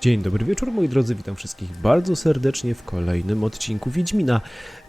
Dzień dobry wieczór moi drodzy, witam wszystkich bardzo serdecznie w kolejnym odcinku Wiedźmina.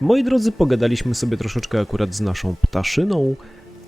Moi drodzy, pogadaliśmy sobie troszeczkę akurat z naszą ptaszyną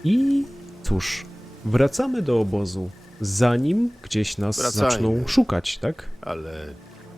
i cóż, wracamy do obozu, zanim gdzieś nas Wracajmy. zaczną szukać, tak? Ale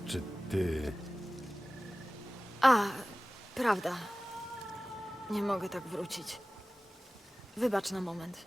czy ty... A, prawda. Nie mogę tak wrócić. Wybacz na moment.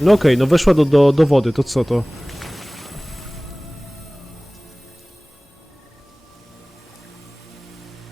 No okej, no weszła do, do, do wody, to co to?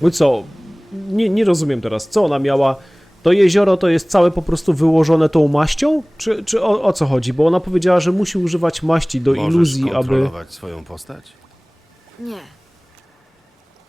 No i co? Nie, nie rozumiem teraz, co ona miała? To jezioro to jest całe po prostu wyłożone tą maścią? Czy, czy o, o co chodzi? Bo ona powiedziała, że musi używać maści do Możesz iluzji, aby... kontrolować swoją postać? Nie.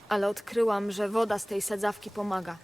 Ale odkryłam, że woda z tej sadzawki pomaga.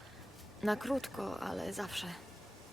Na krótko, ale zawsze.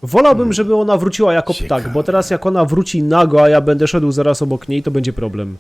Wolałbym, żeby ona wróciła jako ptak, Ciekawe. bo teraz jak ona wróci nago, a ja będę szedł zaraz obok niej, to będzie problem.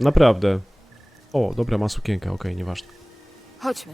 Naprawdę. O, dobra, ma sukienkę, okej, nieważne. Chodźmy.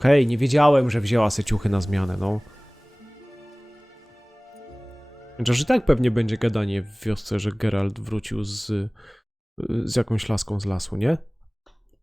Hej, nie wiedziałem, że wzięła se ciuchy na zmianę, no. Chociaż i tak pewnie będzie gadanie w wiosce, że Geralt wrócił z, z jakąś laską z lasu, nie?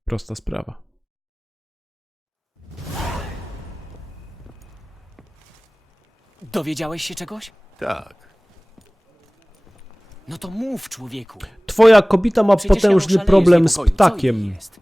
Prosta sprawa. Dowiedziałeś się czegoś? Tak. No to mów, człowieku. Twoja kobita ma Przecież ja potężny oszaleję problem z z niepokoju. Co jej ptakiem. jest?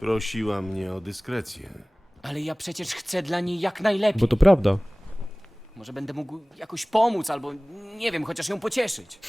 Prosiła mnie o dyskrecję. Ale ja przecież chcę dla niej jak najlepiej. Bo to prawda. Może będę mógł jakoś pomóc, albo nie wiem, chociaż ją pocieszyć.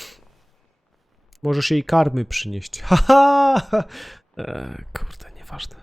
Możesz jej karmy przynieść. Haha! Eee, kurde, nieważne.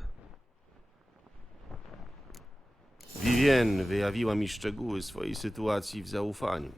Vivien wyjawiła mi szczegóły swojej sytuacji w zaufaniu.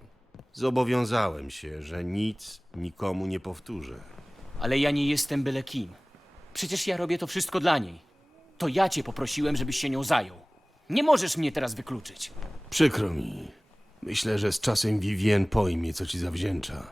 Zobowiązałem się, że nic nikomu nie powtórzę. Ale ja nie jestem byle kim. Przecież ja robię to wszystko dla niej. To ja cię poprosiłem, żebyś się nią zajął. Nie możesz mnie teraz wykluczyć. Przykro mi. Myślę, że z czasem Vivien pojmie, co ci zawdzięcza.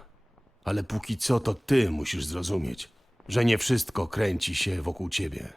Ale póki co to ty musisz zrozumieć, że nie wszystko kręci się wokół ciebie.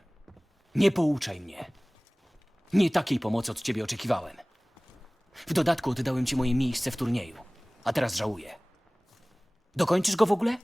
Nie pouczaj mnie. Nie takiej pomocy od ciebie oczekiwałem. W dodatku oddałem ci moje miejsce w turnieju, a teraz żałuję. Dokończysz go w ogóle?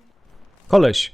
Koleś,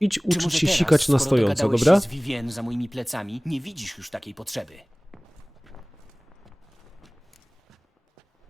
idź Czy uczyć może się teraz, sikać na skoro stojąco, dogadałeś dobra? się z Vivien za moimi plecami, nie widzisz już takiej potrzeby.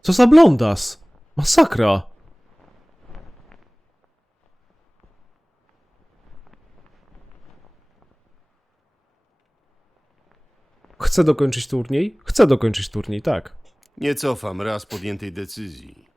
Co za blondas? Masakra! Chcę dokończyć turniej? Chcę dokończyć turniej, tak. Nie cofam raz podjętej decyzji.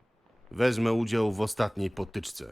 Wezmę udział w ostatniej potyczce.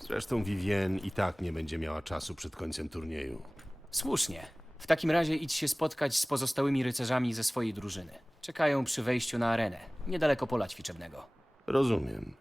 Zresztą Vivien i tak nie będzie miała czasu przed końcem turnieju. Słusznie. W takim razie idź się spotkać z pozostałymi rycerzami ze swojej drużyny. Czekają przy wejściu na arenę, niedaleko pola ćwiczebnego. Rozumiem.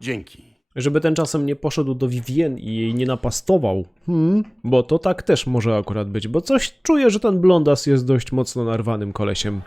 Dzięki. Żeby ten czasem nie poszedł do Vivien i jej nie napastował. Hmm, bo to tak też może akurat być, bo coś czuję, że ten blondas jest dość mocno narwanym kolesiem.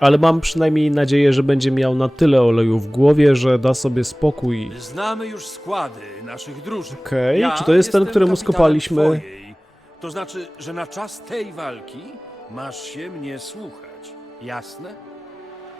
Ale mam przynajmniej nadzieję, że będzie miał na tyle oleju w głowie, że da sobie spokój. Znamy już składy naszych drużyn. Okej, Ja czy to jest ten, któremu skopaliśmy? Twojej. To znaczy, że na czas tej walki masz się mnie słuchać. Jasne?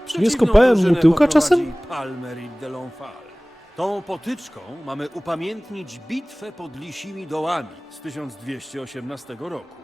Przeciwną skopałem mu tyłka czasem? Palmer i. Tą potyczką mamy upamiętnić bitwę pod Lisimi Dołami z 1218 roku,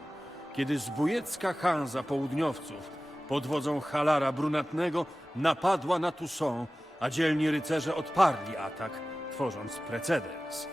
kiedy zbójecka Hanza Południowców pod wodzą Halara Brunatnego napadła na Toussaint, a dzielni rycerze odparli atak, tworząc precedens.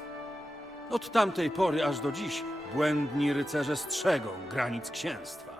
Od tamtej pory aż do dziś błędni rycerze strzegą granic księstwa.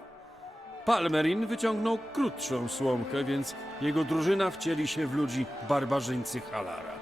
Palmerin wyciągnął krótszą słomkę, więc jego drużyna wcieli się w ludzi barbarzyńcy Halara.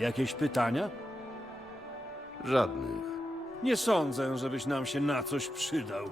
Jakieś pytania? Żadnych. Nie sądzę, żebyś nam się na coś przydał.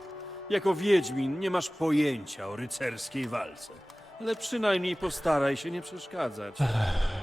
Jako wiedźmin nie masz pojęcia o rycerskiej walce, ale przynajmniej postaraj się nie przeszkadzać.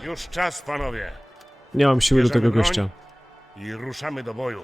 Już czas, panowie. Nie mam siły do Bierzemy tego broń gościa. I ruszamy do boju.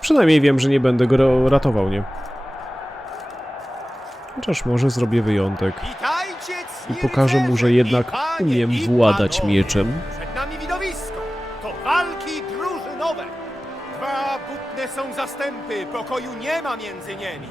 Przynajmniej wiem, że nie będę go ratował, nie? Chociaż może zrobię wyjątek. I pokażę mu, że jednak umiem władać mieczem. Przed nami widowisko. to walki drużynowe. Dwa butne są zastępy, pokoju nie ma między nimi.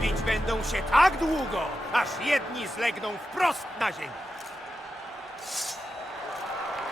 Bić będą się tak długo, aż jedni zlegną wprost na ziemię.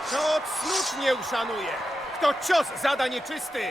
Kto cnót nie uszanuje, kto cios zada nieczysty,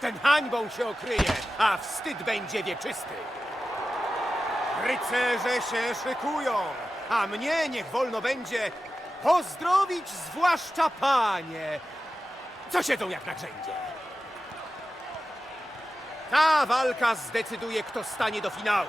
ten hańbą się okryje, a wstyd będzie wieczysty. Rycerze się szykują, a mnie niech wolno będzie pozdrowić zwłaszcza panie. Co siedzą jak na grzędzie? Ta walka zdecyduje, kto stanie do finału,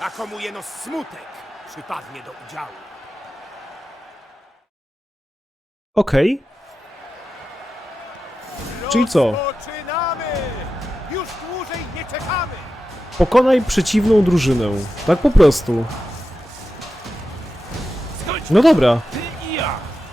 a komu jeno smutek przypadnie do udziału. Okej. Czyli co? Rozpoczynamy! Już dłużej nie czekamy! Pokonaj przeciwną drużynę. Tak po prostu. No dobra.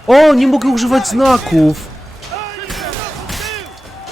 O, nie mogę używać znaków.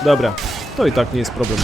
Dobra, to i tak nie jest problem.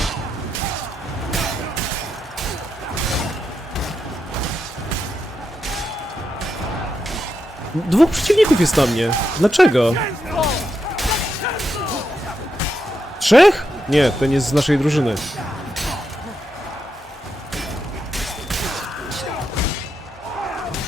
Dwóch przeciwników jest na mnie. Dlaczego? Trzech? Nie, ten jest z naszej drużyny.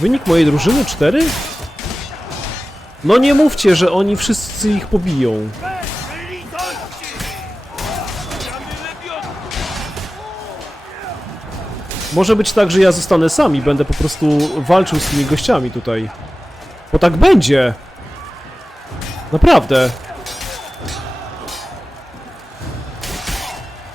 Wynik mojej drużyny 4? No nie mówcie, że oni wszyscy ich pobiją. Może być tak, że ja zostanę sam i będę po prostu walczył z tymi gościami tutaj. Bo tak będzie. Naprawdę.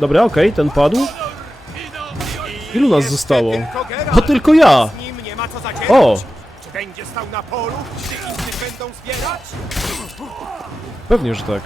Dobra, okej, ten padł. Ilu nas zostało? A tylko ja! Co. O! Czy będzie stał na polu, gdy inni będą zbierać? Pewnie, że tak.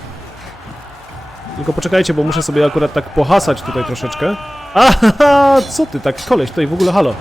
Tylko poczekajcie, bo muszę sobie akurat tak pohasać tutaj troszeczkę. Aha, co ty tak, koleś, tutaj w ogóle, halo.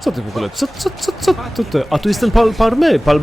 Co ty w ogóle, co, co, co, co, to ty? A tu jest ten pal, parmy, pal...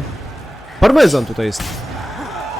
Parmezan tutaj jest.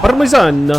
Parmezan.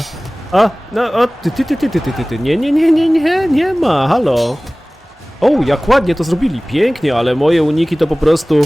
A, no, a, ty, ty, ty, ty, ty, ty, ty, ty, nie, nie, nie, nie, nie, nie ma, halo. O, jak ładnie to zrobili, pięknie, ale moje uniki to po prostu...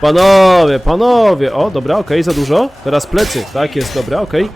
Panowie, panowie, o, dobra, okej, za dużo. Teraz plecy, tak jest, dobra, okej.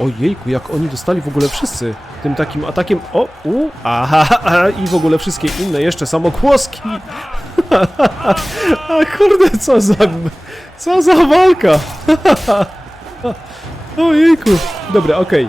Ojejku, jak oni dostali w ogóle wszyscy tym takim atakiem, o, u, aha, aha, i w ogóle wszystkie inne jeszcze samogłoski. A kurde, co za, co za walka. Ojejku, dobra, okej.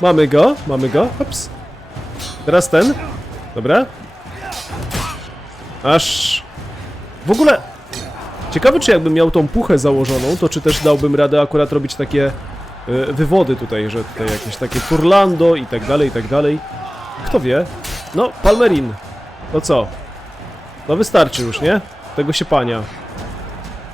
Mamy go, mamy go, hops. Teraz ten, dobra. Aż... W ogóle... Ciekawe, czy jakbym miał tą puchę założoną, to czy też dałbym radę akurat robić takie e, wywody tutaj, że tutaj jakieś takie Turlando i tak dalej, i tak dalej. Kto wie? No, Palmerin. To co? No wystarczy już, nie? Tego się pania.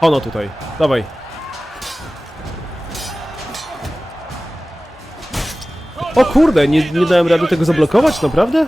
Ono tutaj. Dawaj. O kurde, nie, nie dałem rady tego zablokować, naprawdę?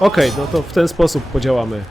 Okej, no to w ten sposób podziałamy.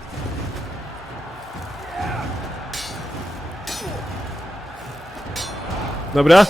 Dobra,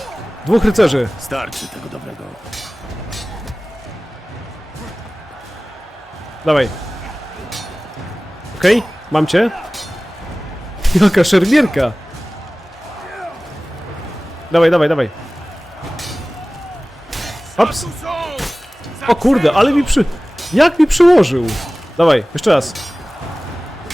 dwóch rycerzy. Starczy tego dobrego. Dawaj. Okej, mam cię. Jaka szermierka. Dawaj, dawaj, dawaj. Hops. O kurde, ale mi przy... Jak mi przyłożył? Dawaj, jeszcze raz.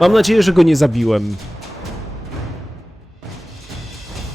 Mam nadzieję, że go nie zabiłem.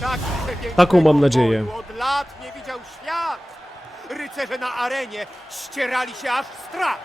Tak Taką mam nadzieję. Od lat nie widział świat. Rycerze na arenie ścierali się aż strach.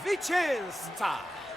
Zwycięzca,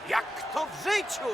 jak to w życiu,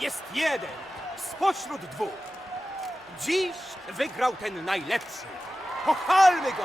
jest jeden spośród dwóch. Dziś wygrał ten najlepszy. Pochwalmy go!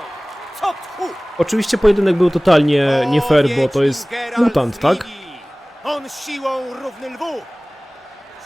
Co tchu! Oczywiście pojedynek był totalnie nie fair, bo to jest mutant, tak? On siłą równy lwu.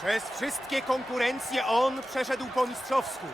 Przez wszystkie konkurencje on przeszedł po mistrzowsku.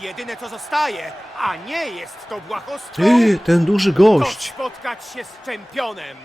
Jedyne co zostaje, a nie jest to błahostwo, Ty, ten duży to gość. spotkać się z czempionem,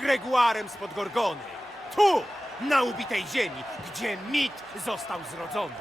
Greguarem spod Gorgony. Tu, na ubitej ziemi, gdzie mit został zrodzony.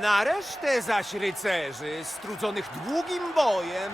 Na resztę zaś rycerzy, strudzonych długim bojem,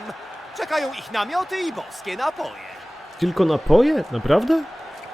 czekają ich namioty i boskie napoje. Tylko napoje? Naprawdę?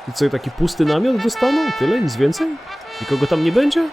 I co, taki pusty namiot dostaną? Tyle? Nic więcej? Nikogo tam nie będzie?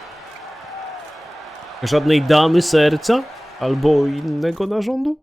Żadnej damy serca? Albo innego narządu?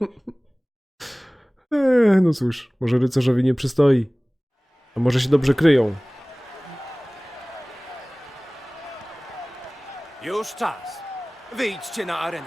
Eee, no cóż, może rycerzowi nie przystoi. A może się dobrze kryją. Już czas. Wyjdźcie na arenę.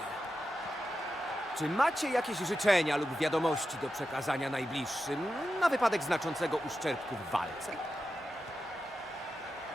Czy macie jakieś życzenia lub wiadomości do przekazania najbliższym na wypadek znaczącego uszczerbku w walce?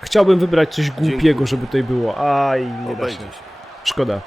Chciałbym wybrać coś głupiego, Dziękuję. żeby tutaj było. Aj, nie da Obejdzie się. się. Szkoda.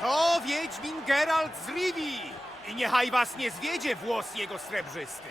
To Wiedźmin Geralt z Rivii! I niechaj was nie zwiedzie włos jego srebrzysty!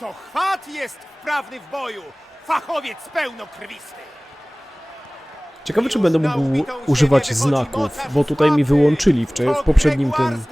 To chwat jest wprawny w boju! Fachowiec pełnokrwisty! Ciekawe, czy będę mógł używać znaków, bo tutaj mi wyłączyli wczoraj, w poprzednim tym.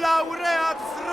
Laureat z!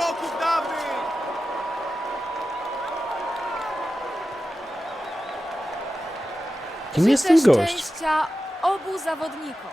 Kim jest ten gość? szczęścia obu zawodnikom.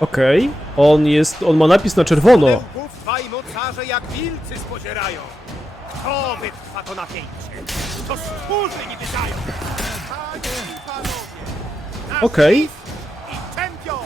Okej, on jest, on ma napis na czerwono. Bełków dwaj mocarze jak wilcy spodzierają! Kto wytrwa to napięcie? To skórzy nie wydają! Panie i panowie! nasz Okej. mistrz I czempion!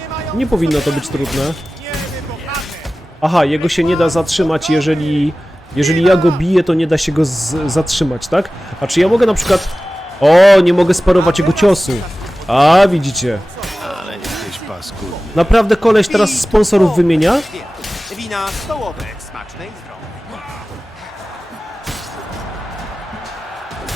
Nie, mają Nie powinno to być trudne. Aha, jego się nie da zatrzymać, jeżeli... Jeżeli ja go biję, to nie da się go z, zatrzymać, tak? A czy ja mogę na przykład... O, nie mogę sparować jego ciosu. A, widzicie. Ale jesteś paskudny. Naprawdę koleś teraz sponsorów wymienia? Wina stołowe, smaczne i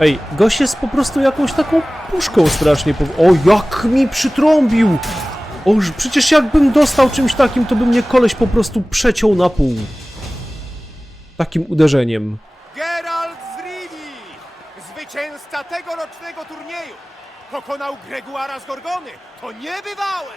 Ej, gość jest po prostu jakąś taką puszką strasznie. Po... O, jak mi przytrąbił! O, przecież jakbym dostał czymś takim, to by mnie koleś po prostu przeciął na pół. Takim uderzeniem. Geralt z Rivii! Zwycięzca tegorocznego turnieju! Pokonał Greguara z Gorgony! To niebywałe!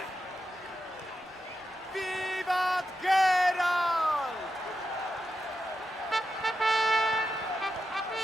Wiwat Geralt!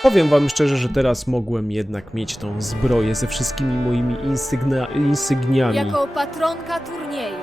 Powiem wam szczerze, że teraz mogłem jednak mieć tą zbroję ze wszystkimi moimi insygna... insygniami. Jako patronka turnieju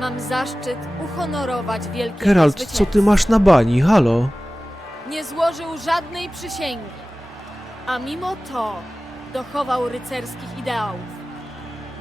mam zaszczyt uhonorować wielkiego Geralt, co ty masz na bani? Halo? Nie złożył żadnej przysięgi, a mimo to dochował rycerskich ideałów.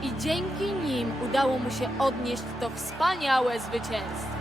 I dzięki nim udało mu się odnieść to wspaniałe zwycięstwo.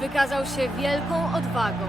Wykazał się wielką odwagą,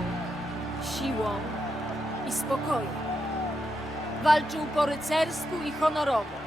siłą i spokojem. Walczył po rycersku i honorowo.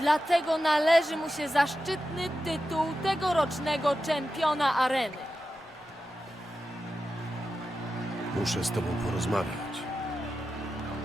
Dlatego należy mu się zaszczytny tytuł tegorocznego czempiona areny. Muszę z tobą porozmawiać.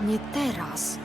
Nie teraz.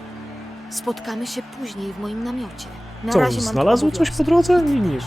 Spotkamy się później w moim namiocie. Na Co, razie mam znalazł coś po drodze? Nie, nie.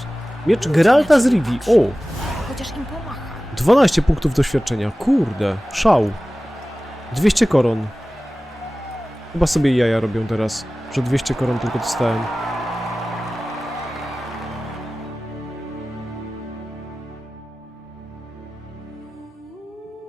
Miecz Geralta z Rivii. O, Chociaż im pomachaj. 12 punktów doświadczenia. Kurde, szał. 200 koron. Chyba sobie jaja robią teraz, że 200 koron tylko dostałem.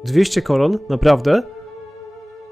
Dwieście koron? Naprawdę?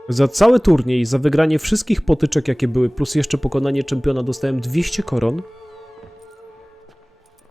Za cały turniej, za wygranie wszystkich potyczek, jakie były, plus jeszcze pokonanie czempiona, dostałem 200 koron.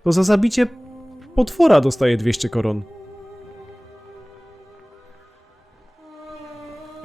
To za zabicie potwora dostaję 200 koron.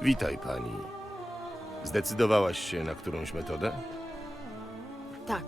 Witaj, pani. Zdecydowałaś się na którąś metodę? Tak.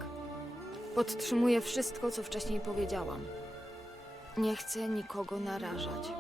Podtrzymuję wszystko, co wcześniej powiedziałam. Nie chcę nikogo narażać.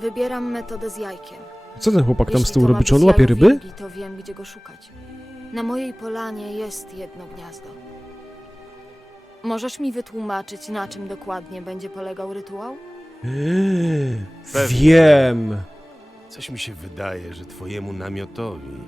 Wybieram metodę z jajkiem. Co ten chłopak tam z Jeśli tyłu to ma robi? Czy on być łapie jajo ryby? wilki, to wiem, gdzie go szukać. Na mojej polanie jest jedno gniazdo. Możesz mi wytłumaczyć, na czym dokładnie będzie polegał rytuał? Eee, Pewnie. Wiem. Coś mi się wydaje, że twojemu namiotowi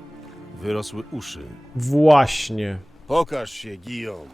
wyrosły uszy. Właśnie. Pokaż się, Guillaume.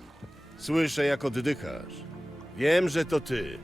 Słyszę, jak oddychasz. Wiem, że to ty.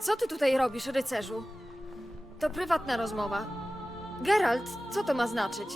Co ty tutaj robisz, rycerzu? To prywatna rozmowa. Geralt, co to ma znaczyć?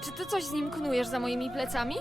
Czy ty coś z nim knujesz za moimi plecami?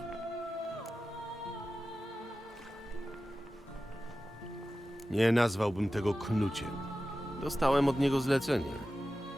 Nie nazwałbym tego knuciem. Dostałem od niego zlecenie.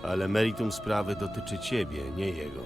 Ale meritum sprawy dotyczy ciebie, nie jego.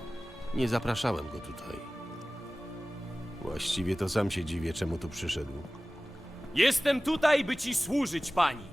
Nie zapraszałem go tutaj. Właściwie to sam się dziwię, czemu tu przyszedł. Jestem tutaj, by ci służyć, pani.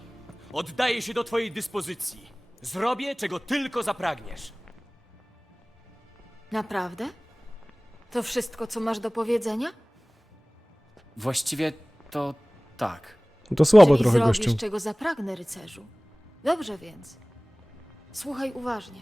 Oddaję się do twojej dyspozycji. Zrobię, czego tylko zapragniesz. Naprawdę? To wszystko, co masz do powiedzenia? Właściwie to tak. To słabo Czyli trochę, zrobisz, gościu. czego zapragnę, rycerzu. Dobrze więc. Słuchaj uważnie.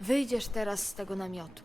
Wyjdziesz teraz z tego namiotu.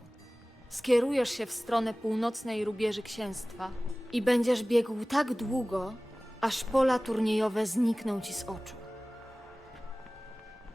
Skierujesz się w stronę północnej rubieży księstwa i będziesz biegł tak długo, aż pola turniejowe znikną ci z oczu.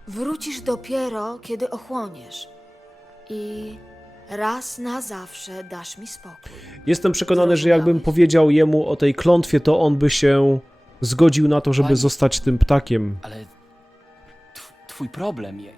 Wrócisz dopiero, kiedy ochłoniesz. I raz na zawsze dasz mi spokój. Jestem przekonany, że jakbym powiedział jemu o tej klątwie, to on by się zgodził na to, żeby Pani- zostać tym ptakiem. Ale tw twój problem. Ja,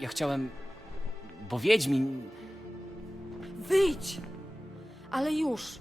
ja chciałem. Bo Wiedźmin. Wyjdź! Ale już!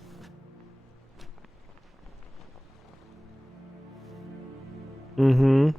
Mhm.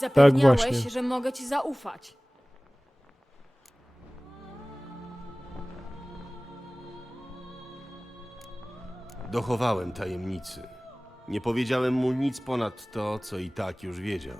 Zapewniałeś, Tak właśnie. że mogę ci zaufać. Dochowałem tajemnicy. Nie powiedziałem mu nic ponad to, co i tak już wiedział.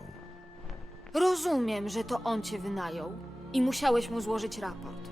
Rozumiem, że to on cię wynajął i musiałeś mu złożyć raport.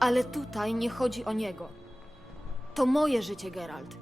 Ale tutaj nie chodzi o niego. To moje życie, Geralt.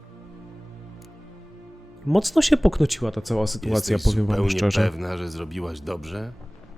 Mocno się poknociła ta cała sytuacja, Jesteś powiem wam zupełnie szczerze. pewna, że zrobiłaś dobrze?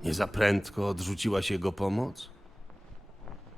Nie za prędko odrzuciłaś jego pomoc?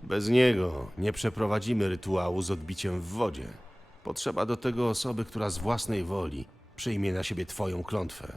Bez niego nie przeprowadzimy rytuału z odbiciem w wodzie. Potrzeba do tego osoby, która z własnej woli przyjmie na siebie twoją klątwę.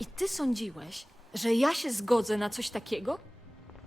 I ty sądziłeś, że ja się zgodzę na coś takiego?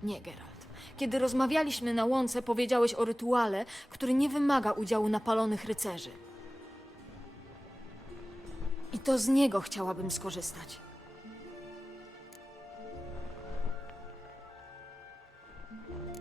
Nie, Geralt. Kiedy rozmawialiśmy na łące, powiedziałeś o rytuale, który nie wymaga udziału napalonych rycerzy. I to z niego chciałabym skorzystać.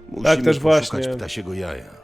Musimy Tak, też poszukać właśnie. ptasiego jaja.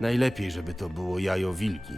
Najlepiej, żeby to było jajo wilki.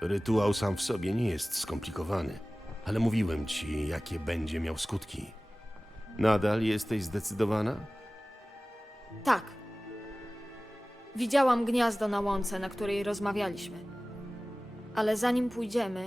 Rytuał sam w sobie nie jest skomplikowany, ale mówiłem ci, jakie będzie miał skutki. Nadal jesteś zdecydowana? Tak. Widziałam gniazdo na łące, na której rozmawialiśmy. Ale zanim pójdziemy,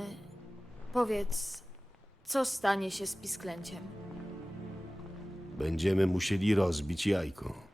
powiedz, co stanie się z pisklęciem? Będziemy musieli rozbić jajko.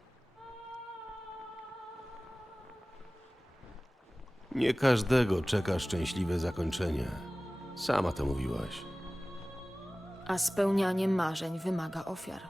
Nie każdego czeka szczęśliwe zakończenie. Sama to mówiłaś. A spełnianie marzeń wymaga ofiar.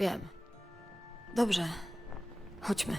Wiem. Dobrze. Chodźmy.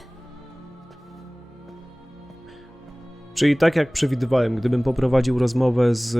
Czyli tak jak przewidywałem, gdybym poprowadził rozmowę z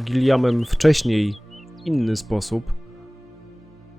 Gilliamem wcześniej w inny sposób,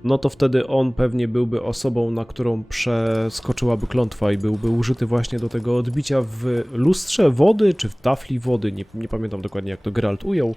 no to wtedy on pewnie byłby osobą, na którą przeskoczyłaby klątwa i byłby użyty właśnie do tego odbicia w lustrze wody, czy w tafli wody, nie, nie pamiętam dokładnie jak to Geralt ujął,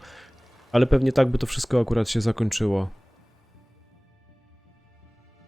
ale pewnie tak by to wszystko akurat się zakończyło.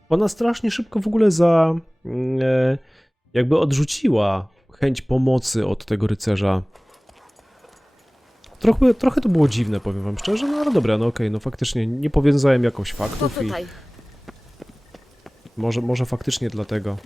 Ona strasznie szybko w ogóle za... mm, E, jakby odrzuciła chęć pomocy od tego rycerza. Trochę, trochę to było dziwne, powiem wam szczerze, no ale dobra, no okej, no faktycznie nie powiązałem jakoś faktów i tutaj. może, może faktycznie dlatego.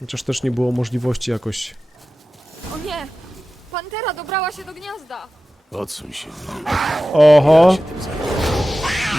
Chociaż też nie było możliwości jakoś... O nie! Pantera dobrała się do gniazda! Odsuń się. Oho,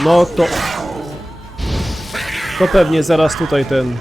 no to... To pewnie zaraz tutaj ten...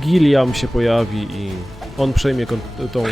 Gilliam się pojawi i on przejmie tą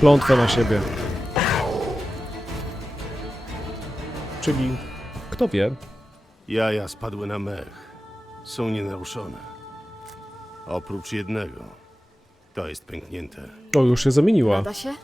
klątwę na siebie. Czyli, kto wie, Jaja spadły na mech. Są nienaruszone. Oprócz jednego. To jest pęknięte. o już się zamieniła. Da się?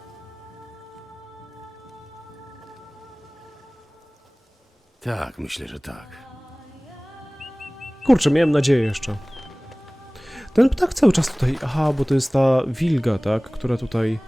Tak, myślę, że tak. Kurczę, miałem nadzieję jeszcze. Ten ptak cały czas tutaj. Aha, bo to jest ta wilga, tak? Która tutaj.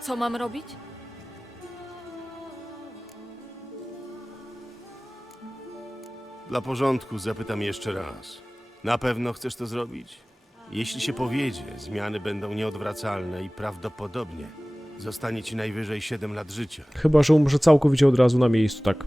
Co mam robić? Dla porządku zapytam jeszcze raz. Na pewno chcesz to zrobić? Jeśli się powiedzie, zmiany będą nieodwracalne i prawdopodobnie zostanie ci najwyżej 7 lat życia. Chyba, że umrze całkowicie od razu na miejscu, tak.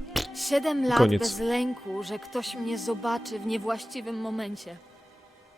Siedem lat Koniec. bez lęku, że ktoś mnie zobaczy w niewłaściwym momencie.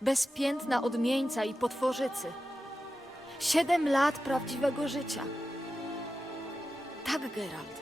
Bez piętna odmieńca i potworzycy. Siedem lat prawdziwego życia. Tak, Geralt.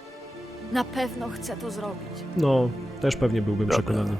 Na pewno chcę to zrobić. No, też pewnie byłbym Dobra. przekonany.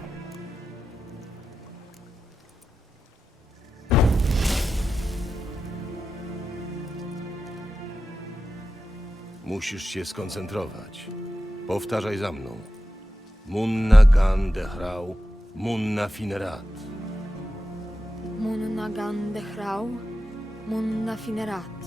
Musisz się skoncentrować. Powtarzaj za mną. Munna gan dehrau, munna finerat. Munna gande hrau, munna finerat.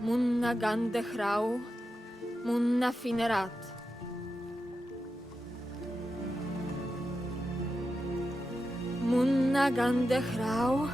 Munna gande hrau, munna finerat. Munna gande hrau,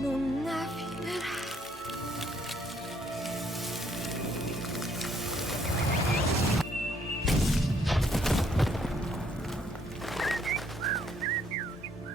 munna finerat.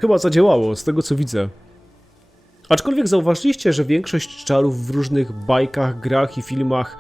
Chyba zadziałało, z tego co widzę. Aczkolwiek zauważyliście, że większość czarów w różnych bajkach, grach i filmach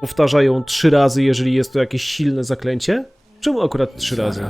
powtarzają trzy razy, jeżeli jest to jakieś silne zaklęcie? Czemu akurat trzy razy?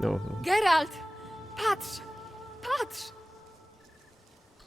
No, no. Geralt! Patrz! Patrz!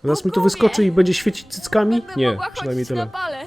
Zaraz mi to wyskoczy i będzie świecić cyckami? Będę Nie, mogła przynajmniej chodzić na tyle. bale.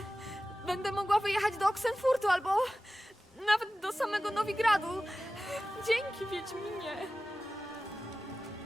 Będę mogła wyjechać do Oxenfurtu albo nawet do samego Nowigradu. Dzięki, Wiedźminie.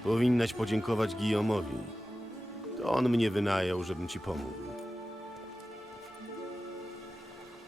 Powinnaś podziękować Guillaume'owi. To on mnie wynajął, żebym ci pomógł.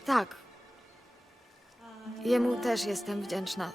Tak. Jemu też jestem wdzięczna.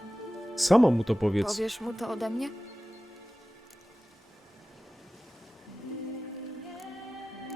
Sama mu to powiedz. Powiesz mu to ode mnie?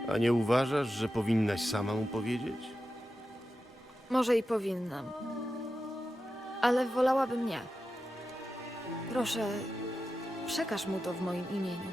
A nie uważasz, że powinnaś sama mu powiedzieć? Może i powinnam. Ale wolałabym nie. Proszę, przekaż mu to w moim imieniu.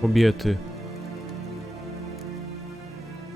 Kobiety.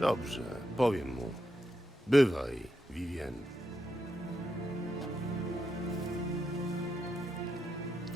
Dobrze, powiem mu. Bywaj, Vivien.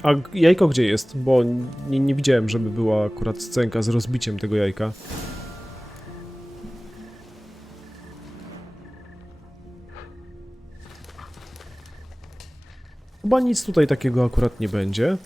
A g- jajko gdzie jest? Bo nie, nie widziałem, żeby była akurat scenka z rozbiciem tego jajka. Chyba nic tutaj takiego akurat nie będzie.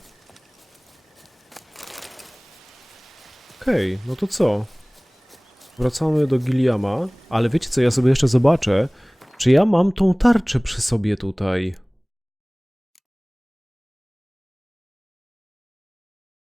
Okej, no to co? Wracamy do Giliama, ale wiecie co, ja sobie jeszcze zobaczę, czy ja mam tą tarczę przy sobie tutaj.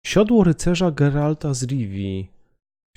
Siodło rycerza Geralta z Rivii.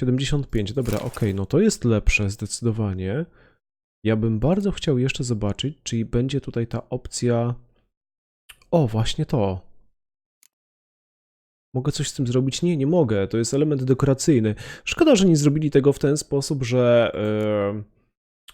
75, dobra, okej, no to jest lepsze zdecydowanie. Ja bym bardzo chciał jeszcze zobaczyć, czy będzie tutaj ta opcja... O, właśnie to. Mogę coś z tym zrobić? Nie, nie mogę. To jest element dekoracyjny. Szkoda, że nie zrobili tego w ten sposób, że yy,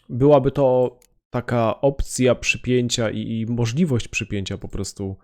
byłaby to taka opcja przypięcia i, i możliwość przypięcia po prostu.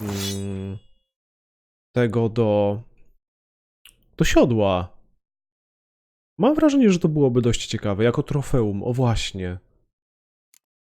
mm, tego do, do siodła. Mam wrażenie, że to byłoby dość ciekawe, jako trofeum, o właśnie.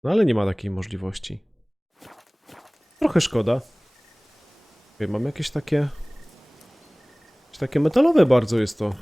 No ale nie ma takiej możliwości. Trochę szkoda. Wiem, mam jakieś takie... Jakieś takie metalowe bardzo jest to.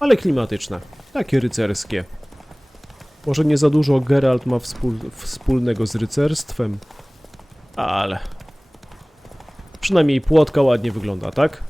Ale klimatyczne. Takie rycerskie. Może nie za dużo Geralt ma wspól wspólnego z rycerstwem, ale... Przynajmniej płotka ładnie wygląda, tak?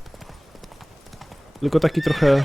Tylko taki trochę...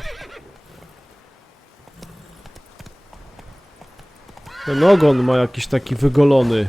Ten ogon ma jakiś taki wygolony.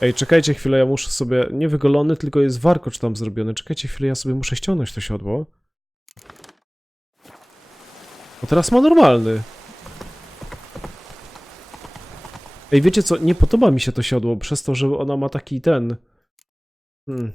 Ej, czekajcie chwilę, ja muszę sobie... Nie wygolony, tylko jest warkocz tam zrobiony. Czekajcie chwilę, ja sobie muszę ściągnąć to siodło. O, teraz ma normalny. Ej, wiecie co? Nie podoba mi się to siodło, przez to, że ona ma taki ten... Hmm.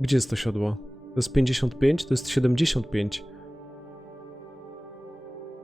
Gdzie jest to siodło? To jest 55, to jest 75.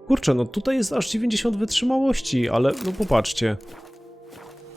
Kurczę, no tutaj jest aż 90 wytrzymałości, ale no popatrzcie.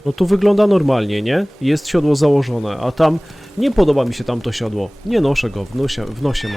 No tu wygląda normalnie, nie? Jest siodło założone, a tam nie podoba mi się tam to siodło. Nie noszę go, w nosie, w nosie.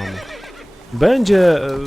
Będzie, e,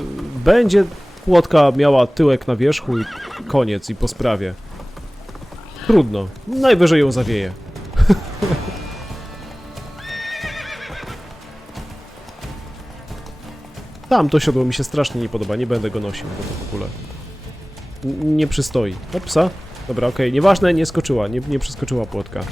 będzie płotka miała tyłek na wierzchu i koniec i po sprawie. Trudno, najwyżej ją zawieje. Tam to siodło mi się strasznie nie podoba, nie będę go nosił, bo to w ogóle nie przystoi. Opsa. Dobra, okej, nieważne, nie skoczyła, nie, nie przeskoczyła płotka.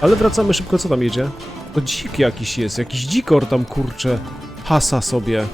Ale wracamy szybko, co tam jedzie? To dzik jakiś jest, jakiś dzikor tam, kurczę, hasa sobie.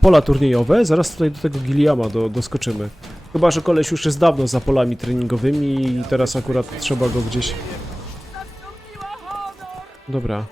Pola turniejowe, zaraz tutaj do tego Giliama do, doskoczymy. Chyba, że koleś już jest dawno za polami treningowymi i teraz akurat trzeba go gdzieś... Dobra.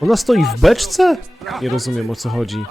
Ona stoi w beczce? Nie rozumiem o co chodzi.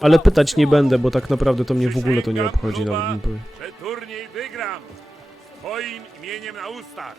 Ale pytać nie będę, bo tak naprawdę to mnie w ogóle to nie obchodzi. Nawet bym że turniej wygram. Twoim imieniem na ustach.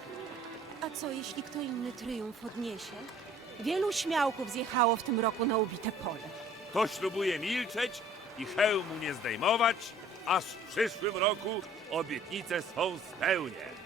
A co jeśli kto inny triumf odniesie? Wielu śmiałków zjechało w tym roku na ubite pole. To ślubuje milczeć i hełmu nie zdejmować, aż w przyszłym roku obietnice swą spełnię.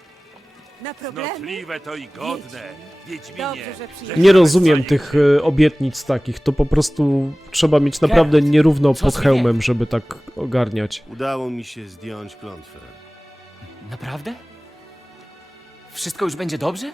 Na problemy? Cnotliwe to i godne, Wiedźminie. Dobrze, że przyjechałeś. Nie rozumiem tych e, obietnic takich. To po prostu trzeba mieć naprawdę nierówno co pod hełmem, żeby tak ogarniać. Udało mi się zdjąć klątwę. Naprawdę? Wszystko już będzie dobrze?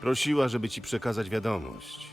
Prosiła, żeby ci przekazać wiadomość.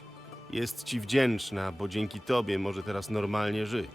Jest ci wdzięczna, bo dzięki tobie może teraz normalnie żyć.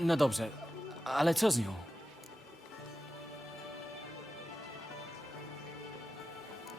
No dobrze, ale co z nią?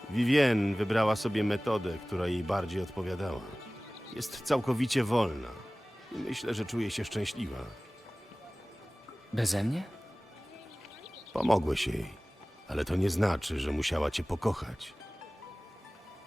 Vivien wybrała sobie metodę, która jej bardziej odpowiadała. Jest całkowicie wolna i myślę, że czuje się szczęśliwa. Beze mnie? Pomogłeś jej, ale to nie znaczy, że musiała cię pokochać.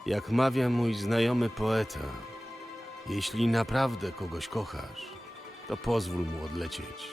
Jak mawia mój znajomy poeta, jeśli naprawdę kogoś kochasz, to pozwól mu odlecieć.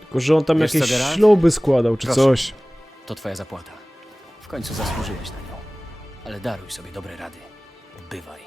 Tylko, że on tam Wiesz co, jakieś Geralt? śluby składał, czy Proszę. coś. To twoja zapłata. W końcu zasłużyłeś na nią. Ale daruj sobie dobre rady. Bywaj.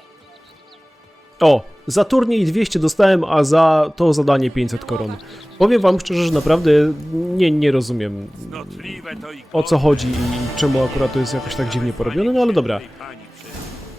O, za turniej 200 dostałem, a za to zadanie 500 koron. Powiem wam szczerze, że naprawdę nie, nie rozumiem Cnotliwe to i o co chodzi i czemu akurat to jest jakoś tak dziwnie porobione, no ale dobra. Pani.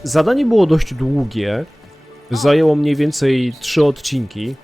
Zadanie było dość długie. Zajęło mniej więcej 3 odcinki.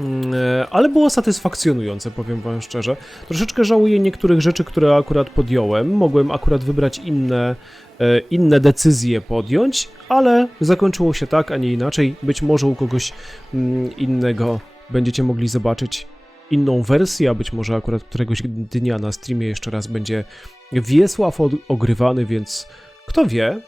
Mm, e, Ale było satysfakcjonujące, powiem wam szczerze. Troszeczkę żałuję niektórych rzeczy, które akurat podjąłem. Mogłem akurat wybrać inne, e, inne decyzje podjąć, ale zakończyło się tak, a nie inaczej. Być może u kogoś mm, innego będziecie mogli zobaczyć inną wersję, a być może akurat któregoś dnia na streamie jeszcze raz będzie Wiesław ogrywany, więc kto wie,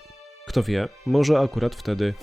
kto wie, może akurat wtedy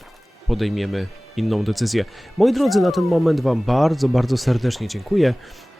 podejmiemy inną decyzję. Moi drodzy, na ten moment Wam bardzo, bardzo serdecznie dziękuję.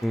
E,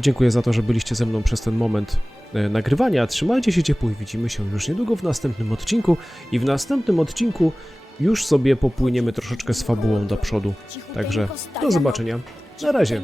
dziękuję za to, że byliście ze mną przez ten moment e, nagrywania. Trzymajcie się ciepło i widzimy się już niedługo w następnym odcinku. I w następnym odcinku już sobie popłyniemy troszeczkę z fabułą do przodu. Także do zobaczenia. Na razie.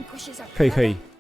Hej, hej.